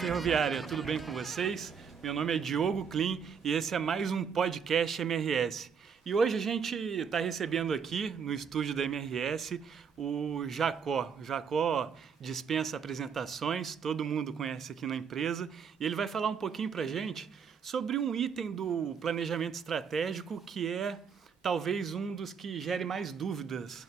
Ferroviária, tudo bem com vocês? Meu nome é Diogo Klein e esse é mais um podcast MRS. E hoje a gente está recebendo aqui no estúdio da MRS o Jacó. O Jacó dispensa apresentações, todo mundo conhece aqui na empresa, e ele vai falar um pouquinho para a gente sobre um item do planejamento estratégico que é talvez um dos que gere mais dúvidas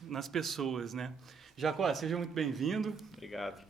nas pessoas, né? Jacó, seja muito bem-vindo. Obrigado.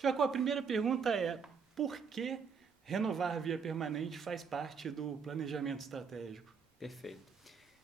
Jacó, a primeira pergunta é: por que renovar via permanente faz parte do planejamento estratégico? Perfeito.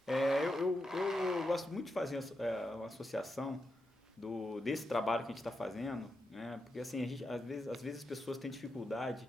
É, eu, eu, eu, gosto muito de fazer é, uma associação do, desse trabalho que a gente está fazendo, né? porque assim, a gente, às, vezes, às vezes as pessoas têm dificuldade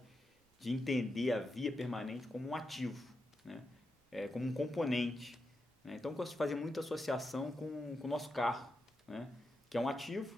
de entender a via permanente como um ativo, né? É, como um componente. Né? Então, eu gosto de fazer muita associação com, com o nosso carro, né? que é um ativo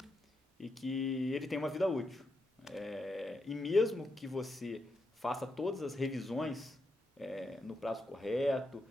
e que ele tem uma vida útil. É, e mesmo que você faça todas as revisões é, no prazo correto,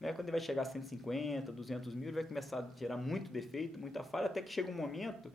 né, quando ele vai chegar a 150, 200 mil, ele vai começar a gerar muito defeito, muita falha, até que chega um momento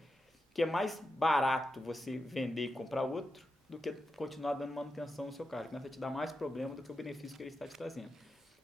que é mais barato você vender e comprar outro do que continuar dando manutenção no seu carro. Começa a te dar mais problema do que o benefício que ele está te trazendo.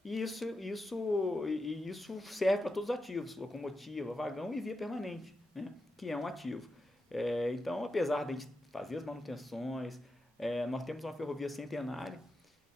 E isso, isso, e isso serve para todos os ativos, locomotiva, vagão e via permanente, né, que é um ativo. É, então, apesar de a gente fazer as manutenções, é, nós temos uma ferrovia centenária,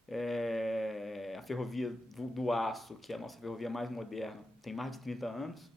é, a ferrovia do, do, Aço, que é a nossa ferrovia mais moderna, tem mais de 30 anos,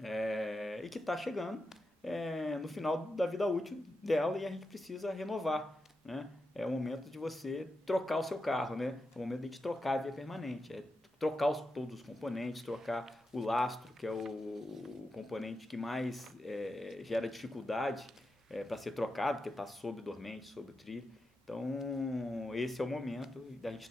é, e que está chegando é, no final da vida útil dela e a gente precisa renovar. Né? É o momento de você trocar o seu carro, né? é o momento de a gente trocar a via permanente, é trocar os, todos os componentes, trocar o lastro, que é o, o componente que mais é, gera dificuldade é, para ser trocado, porque está sob dormente, sob o trilho. Então, esse é o momento da gente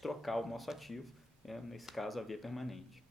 trocar o nosso ativo, é, nesse caso, a via permanente.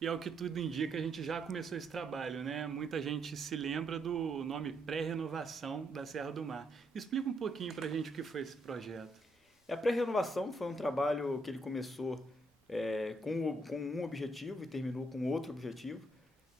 E ao que tudo indica, a gente já começou esse trabalho, né? Muita gente se lembra do nome pré-renovação da Serra do Mar. Explica um pouquinho para a gente o que foi esse projeto. A pré-renovação foi um trabalho que ele começou é, com, com um objetivo e terminou com outro objetivo.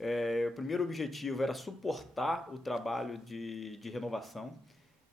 É, o primeiro objetivo era suportar o trabalho de, de renovação.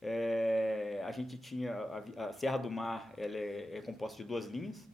É, a gente tinha a, a, Serra do Mar, ela é, é composta de duas linhas.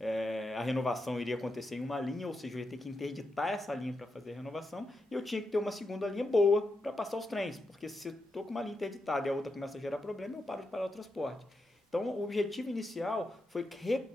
É, a renovação iria acontecer em uma linha, ou seja, eu ia ter que interditar essa linha para fazer a renovação, e eu tinha que ter uma segunda linha boa para passar os trens, porque se eu estou com uma linha interditada e a outra começa a gerar problema, eu paro de parar o transporte. Então, o objetivo inicial foi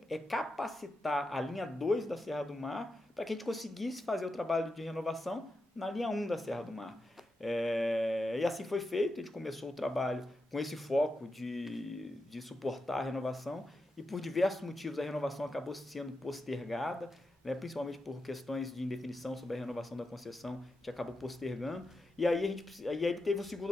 é capacitar a linha 2 da Serra do Mar para que a gente conseguisse fazer o trabalho de renovação na linha 1 da Serra do Mar. É, e assim foi feito, a gente começou o trabalho com esse foco de, de suportar a renovação e por diversos motivos a renovação acabou sendo postergada, né, principalmente por questões de indefinição sobre a renovação da concessão, a gente acabou postergando. E aí, a gente, aí ele teve o segundo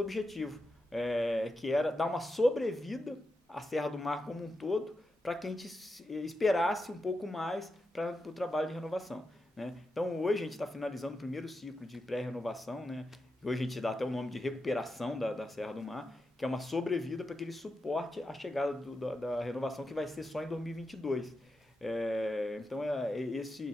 objetivo, é, que era dar uma sobrevida a Serra do Mar como um todo, para que a gente esperasse um pouco mais para o trabalho de renovação. Né? Então, hoje a gente está finalizando o primeiro ciclo de pré-renovação, né? hoje a gente dá até o nome de recuperação da, da Serra do Mar, que é uma sobrevida para que ele suporte a chegada do, da, da, renovação, que vai ser só em 2022. É, então, é, é, esse,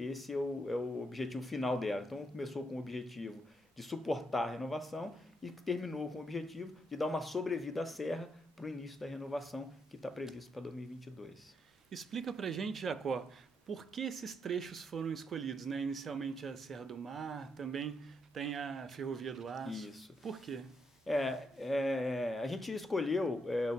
esse é o, é o objetivo final dela. Então, começou com o objetivo de suportar a renovação e terminou com o objetivo de dar uma sobrevida à serra para o início da renovação que está previsto para 2022. Explica para gente, Jacó, por que esses trechos foram escolhidos? Né? Inicialmente a Serra do Mar, também tem a Ferrovia do Aço. Isso. Por quê? É, é, a gente escolheu é, o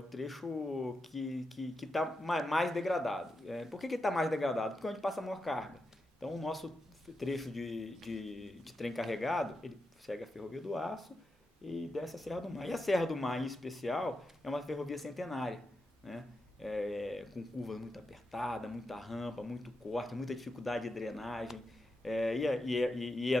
trecho que está que, que tá mais, degradado. É, por que está mais degradado? Porque é onde passa a maior carga. Então, o nosso trecho de, de, de trem carregado, ele segue a Ferrovia do Aço, e desce a Serra do Mar. E a Serra do Mar, em especial, é uma ferrovia centenária, né? É, com curvas muito apertadas, muita rampa, muito corte, muita dificuldade de drenagem. É, e, é, e, é, e, é,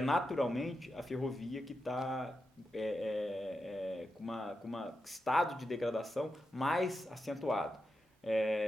naturalmente a ferrovia que está é, é, com, com um estado de degradação mais acentuado.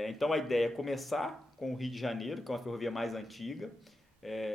então a ideia é começar com o Rio de Janeiro, que é uma ferrovia mais antiga,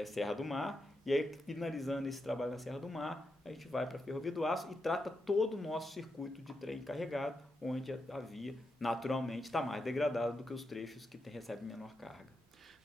Serra do Mar, e aí finalizando esse trabalho na Serra do Mar, a gente vai para a Ferrovia do Aço e trata todo o nosso circuito de trem carregado, onde a via naturalmente está mais degradada do que os trechos que tem, recebem menor carga.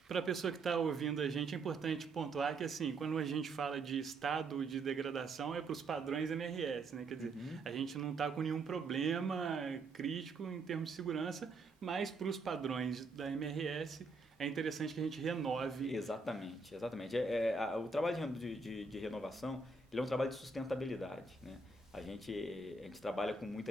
Para a pessoa que está ouvindo a gente, é importante pontuar que, assim, quando a gente fala de estado de degradação, é para os padrões MRS, né? Quer dizer, uhum. a gente não está com nenhum problema crítico em termos de segurança, mas para os padrões da MRS é interessante que a gente renove. Exatamente, exatamente. É, é a, o trabalho de, de, de, renovação ele é um trabalho de sustentabilidade, né? A gente, a gente trabalha com muita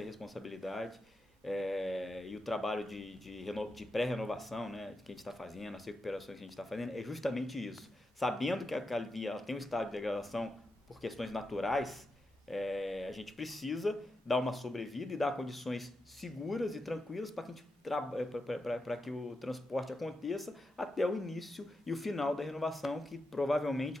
responsabilidade é, e o trabalho de, de, de pré-renovação né, que a gente está fazendo, as recuperações que a gente está fazendo, é justamente isso. Sabendo que a Calvia tem um estado de degradação por questões naturais, é, a gente precisa dar uma sobrevida e dar condições seguras e tranquilas para que, é, que o transporte aconteça até o início e o final da renovação, que provavelmente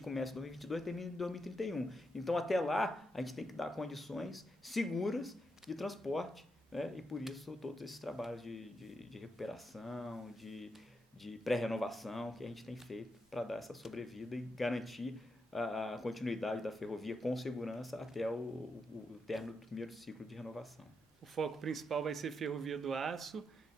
começa em 2022 e termina em 2031. Então, até lá, a gente tem que dar condições seguras de transporte né? e por isso todos esses trabalhos de, de, de recuperação, de, de pré-renovação que a gente tem feito para dar essa sobrevida e garantir a, a, continuidade da ferrovia com segurança até o, o, o término do primeiro ciclo de renovação. O foco principal vai ser Ferrovia do Aço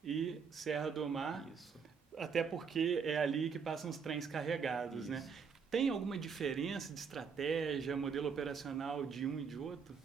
e Serra do Mar. Isso. Até porque é ali que passam os trens carregados, né? Isso. né? Tem alguma diferença de estratégia, modelo operacional de um e de outro?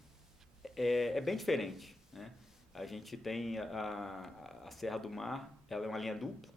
É, é bem diferente, né? A gente tem a, a Serra do Mar, ela é uma linha dupla.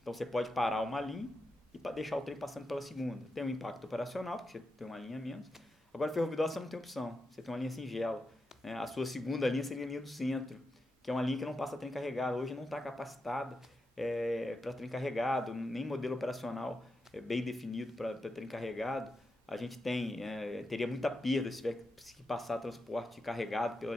Então você pode parar uma linha e deixar o trem passando pela segunda. Tem um impacto operacional, porque você tem uma linha menos. Agora, ferroviária você não tem opção. Você tem uma linha singela. Né? A sua segunda linha seria a linha do centro, que é uma linha que não passa trem carregado. Hoje não está capacitada é, para trem carregado, nem modelo operacional é, bem definido para trem carregado. A gente tem, é, teria muita perda se tiver que passar transporte carregado pela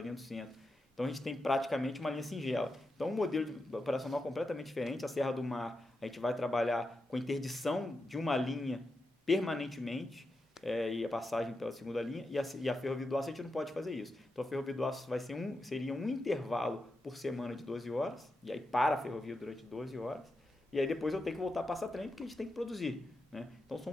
linha do centro. Então a gente tem praticamente uma linha singela. Então um modelo operacional completamente diferente. A Serra do Mar a gente vai trabalhar com interdição de uma linha permanentemente é, e a passagem pela segunda linha e a, e a ferrovia do aço a gente não pode fazer isso. Então a ferrovia do aço vai ser um, seria um intervalo por semana de 12 horas e aí para a ferrovia durante 12 horas e aí depois eu tenho que voltar a passar trem porque a gente tem que produzir. Né? Então são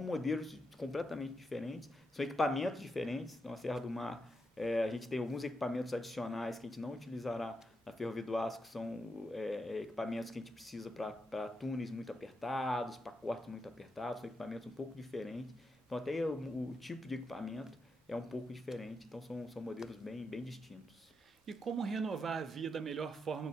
modelos completamente diferentes, são equipamentos diferentes. Então a Serra do Mar é, a gente tem alguns equipamentos adicionais que a gente não utilizará na Ferrovia do Aço, que são é, é equipamentos que a gente precisa para túneis muito apertados, pacotes muito apertados, são equipamentos um pouco diferentes. Então, até o, o, tipo de equipamento é um pouco diferente, então são, são modelos bem, bem distintos. E como renovar a via da melhor forma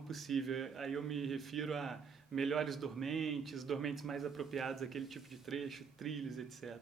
possível? Aí eu me refiro a melhores dormentes, dormentes mais apropriados àquele tipo de trecho, trilhos, etc.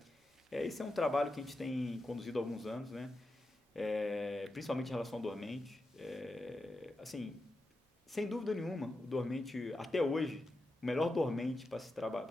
É, esse é um trabalho que a gente tem conduzido há alguns anos, né? É, principalmente em relação ao dormente. É, assim, sem dúvida nenhuma, o dormente, até hoje, o melhor dormente para se, traba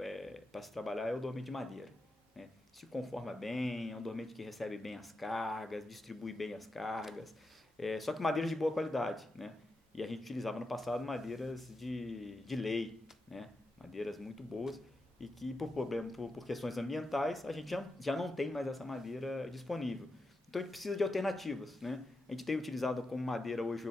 é, se trabalhar é o dormente de madeira. Né? Se conforma bem, é um dormente que recebe bem as cargas, distribui bem as cargas, é, só que madeiras de boa qualidade. Né? E a gente utilizava no passado madeiras de, de lei, né? madeiras muito boas e que por, problema, por, por questões ambientais a gente já, já não tem mais essa madeira disponível. Então a gente precisa de alternativas, né? A gente tem utilizado como madeira hoje o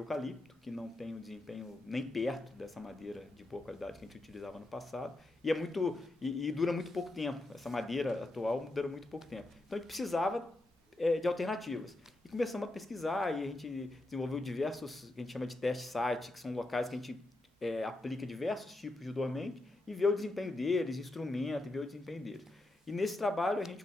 eucalipto, que não tem o desempenho nem perto dessa madeira de boa qualidade que a gente utilizava no passado, e é muito e, e dura muito pouco tempo. Essa madeira atual dura muito pouco tempo. Então a gente precisava é, de alternativas. E começamos a pesquisar e a gente desenvolveu diversos, que a gente chama de test site, que são locais que a gente é, aplica diversos tipos de dormente e vê o desempenho deles, instrumento e vê o desempenho deles. E nesse trabalho a gente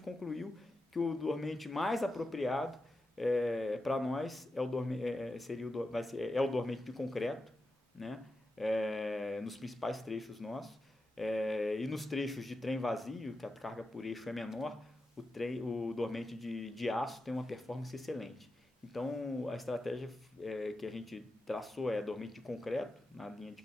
concluiu que o dormente mais apropriado é, para nós é o, dorme, é, é, seria o, vai ser, é o dormente de concreto, né? É, nos principais trechos nossos. É, e nos trechos de trem vazio, que a carga por eixo é menor, o, trem, o dormente de, de aço tem uma performance excelente. Então, a estratégia é, que a gente traçou é dormente de concreto, na linha de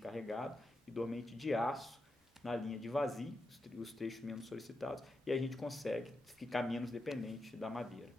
carregado, e dormente de aço, na linha de vazio, os trechos menos solicitados, e a gente consegue ficar menos dependente da madeira.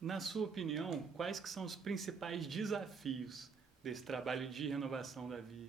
Na sua opinião, quais que são os principais desafios desse trabalho de renovação da via?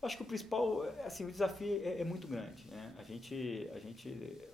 Acho que o principal, assim, o desafio é, é muito grande. Né? A gente, a gente,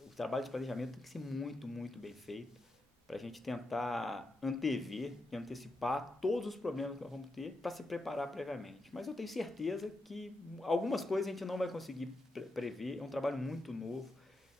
o trabalho de planejamento tem que ser muito, muito bem feito para a gente tentar antever e antecipar todos os problemas que nós vamos ter para se preparar previamente. Mas eu tenho certeza que algumas coisas a gente não vai conseguir prever. É um trabalho muito novo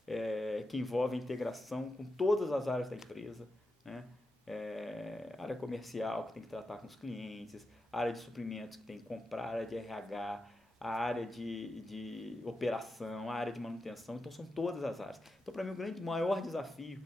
é, que envolve integração com todas as áreas da empresa. Né? É, área comercial que tem que tratar com os clientes, área de suprimentos que tem que comprar, área de RH, a área de, de operação, a área de manutenção. Então, são todas as áreas. Então, para mim, o grande, maior desafio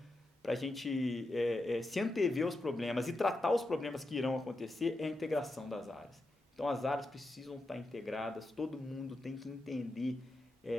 para a gente é, é, se antever os problemas e tratar os problemas que irão acontecer é a integração das áreas. Então, as áreas precisam estar integradas, todo mundo tem que entender é,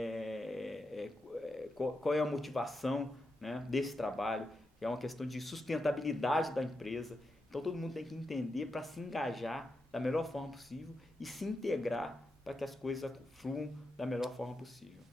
é, é qual, qual, é a motivação né, desse trabalho, que é uma questão de sustentabilidade da empresa. Então, todo mundo tem que entender para se engajar da melhor forma possível e se integrar para que as coisas fluam da melhor forma possível.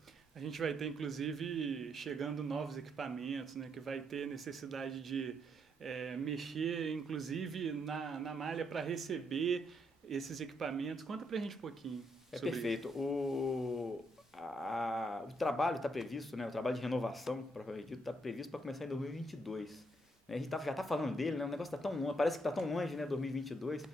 A gente vai ter, inclusive, chegando novos equipamentos, né, que vai ter necessidade de é, mexer, inclusive, na, na malha para receber esses equipamentos. Conta para a gente um pouquinho. É perfeito. O, a, o trabalho está previsto, né, o trabalho de renovação, provavelmente dito, está previsto para começar em 2022. Né? A gente tá, já está falando dele, né, o negócio está tão longe, parece que está tão longe, né, 2022.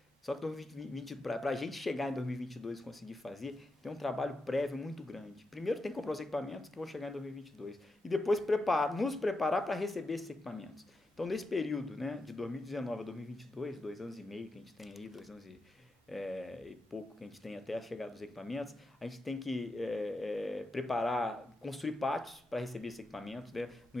Só que para a gente chegar em 2022 e conseguir fazer, tem um trabalho prévio muito grande. Primeiro tem que comprar os equipamentos que vão chegar em 2022 e depois preparar, nos preparar para receber esses equipamentos. Então, nesse período né, de 2019 a 2022, dois anos e meio que a gente tem aí, dois anos e, é, e pouco que a gente tem até a chegada dos equipamentos, a gente tem que é, é, preparar, construir pátios para receber esses equipamentos. Né? No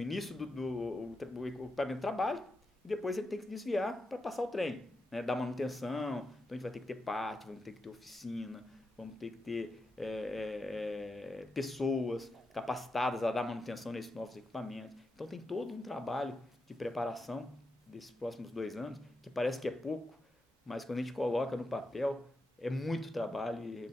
início do, do o, o equipamento trabalha e depois ele tem que desviar para passar o trem né, da manutenção. Então a gente vai ter que ter parte, vamos ter que ter oficina, vamos ter que ter é, é, pessoas capacitadas a dar manutenção nesses novos equipamentos. Então tem todo um trabalho de preparação desses próximos dois anos, que parece que é pouco, mas quando a gente coloca no papel, é muito trabalho e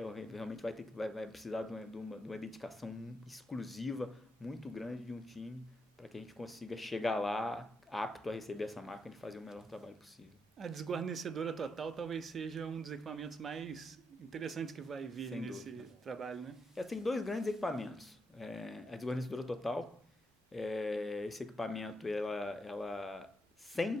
realmente vai ter que vai, vai precisar de uma, de, uma, de uma dedicação exclusiva muito grande de um time para que a gente consiga chegar lá apto a receber essa máquina e fazer o melhor trabalho possível. A desguarnecedora total talvez seja um dos equipamentos mais interessantes que vai vir Sem nesse dúvida. trabalho, né? É, tem dois grandes equipamentos. É, a desguarnecedora total, é, esse equipamento, ela, ela, sem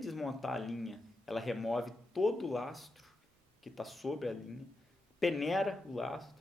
desmontar a linha, ela remove todo o lastro que está sobre a linha, peneira o lastro,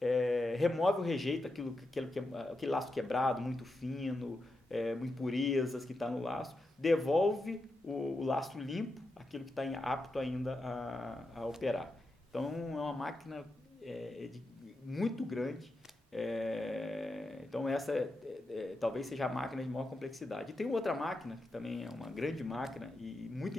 é, remove o rejeito, aquilo, aquele, aquele lastro quebrado, muito fino, é, impurezas que está no lastro, devolve o, o lastro limpo, aquilo que está apto ainda a, a, operar. Então é uma máquina é, é de, muito grande. É, então essa é, é, talvez seja a máquina de maior complexidade. E tem outra máquina que também é uma grande máquina e muito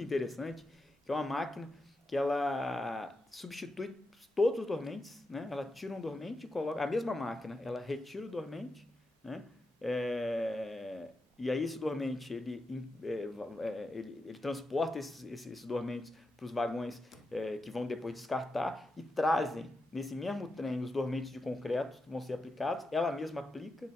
interessante, que é uma máquina que ela substitui todos os dormentes, né? Ela tira um dormente e coloca a mesma máquina, ela retira o dormente, né? É, e aí esse dormente, ele, é, é, ele, ele, transporta esses, esses, esses dormentes para os vagões é, que vão depois descartar e trazem nesse mesmo trem os dormentes de concreto que vão ser aplicados, ela mesma aplica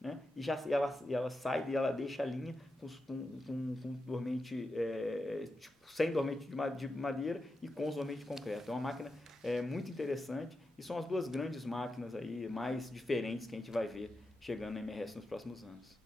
né, e já ela, ela sai e ela deixa a linha com, com, com, dormente, é, tipo, sem dormente de madeira e com os dormentes de concreto. É uma máquina é, muito interessante e são as duas grandes máquinas aí mais diferentes que a gente vai ver chegando na MRS nos próximos anos.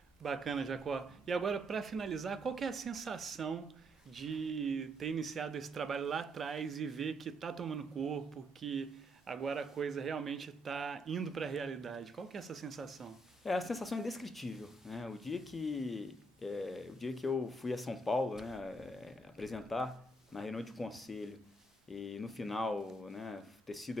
Bacana, Jacó. E agora, para finalizar, qual que é a sensação de ter iniciado esse trabalho lá atrás e ver que está tomando corpo, que agora a coisa realmente está indo para a realidade? Qual que é essa sensação? É, a sensação é indescritível. Né? O, dia que, é, o dia que eu fui a São Paulo né, é, apresentar na reunião de conselho e no final né, ter sido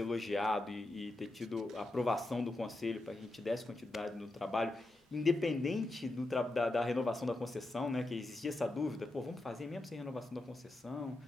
elogiado e, e ter tido a aprovação do conselho para que a gente desse continuidade no trabalho independente do da, da, renovação da concessão, né, que existia essa dúvida, pô, vamos fazer mesmo sem renovação da concessão,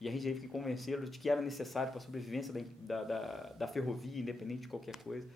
e a gente teve que convencê-los de que era necessário para a sobrevivência da, da, da, ferrovia, independente de qualquer coisa.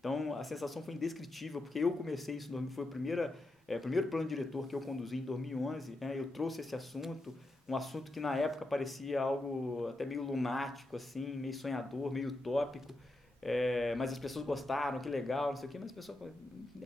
Então, a sensação foi indescritível, porque eu comecei isso, foi o primeiro, é, primeiro plano diretor que eu conduzi em 2011, né, eu trouxe esse assunto, um assunto que na época parecia algo até meio lunático, assim, meio sonhador, meio utópico, é, mas as pessoas gostaram, que legal, não sei o quê, mas as pessoas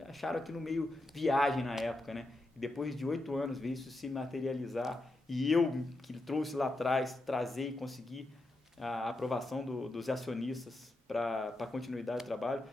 acharam aquilo meio viagem na época, né? E depois de oito anos ver isso se materializar e eu que trouxe lá atrás trazer e conseguir a aprovação do, dos acionistas para a continuidade do trabalho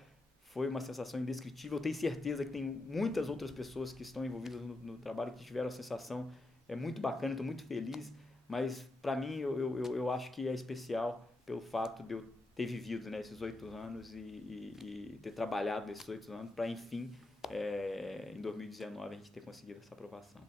foi uma sensação indescritível. Eu tenho certeza que tem muitas outras pessoas que estão envolvidas no, no trabalho que tiveram a sensação é muito bacana, estou muito feliz, mas para mim eu, eu, eu acho que é especial pelo fato de eu ter vivido né, esses oito anos e, e, e, ter trabalhado nesses oito anos para, enfim, é, em 2019 a gente ter conseguido essa aprovação.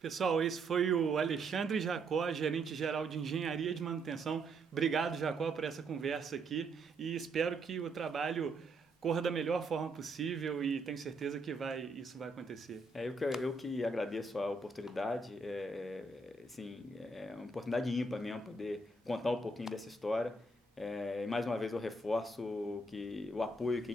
Pessoal, esse foi o Alexandre Jacó, gerente geral de engenharia de manutenção. Obrigado, Jacó, por essa conversa aqui e espero que o trabalho corra da melhor forma possível e tenho certeza que vai, isso vai acontecer. É, eu, que, eu que agradeço a oportunidade, é, assim, é uma oportunidade ímpar mesmo poder contar um pouquinho dessa história. É, mais uma vez eu reforço que o apoio que a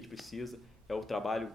gente precisa é o trabalho,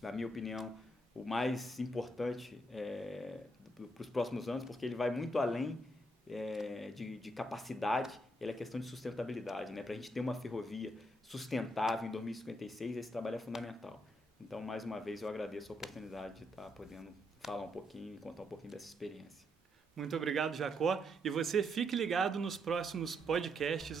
na minha opinião, o mais importante é, para os próximos anos, porque ele vai muito além é, de, de, capacidade, ele é questão de sustentabilidade. Né? Para a gente ter uma ferrovia sustentável em 2056, esse trabalho é fundamental. Então, mais uma vez, eu agradeço a oportunidade de estar podendo falar um pouquinho e contar um pouquinho dessa experiência. Muito obrigado, Jacó. E você fique ligado nos próximos podcasts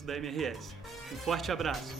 da MRS. Um forte abraço.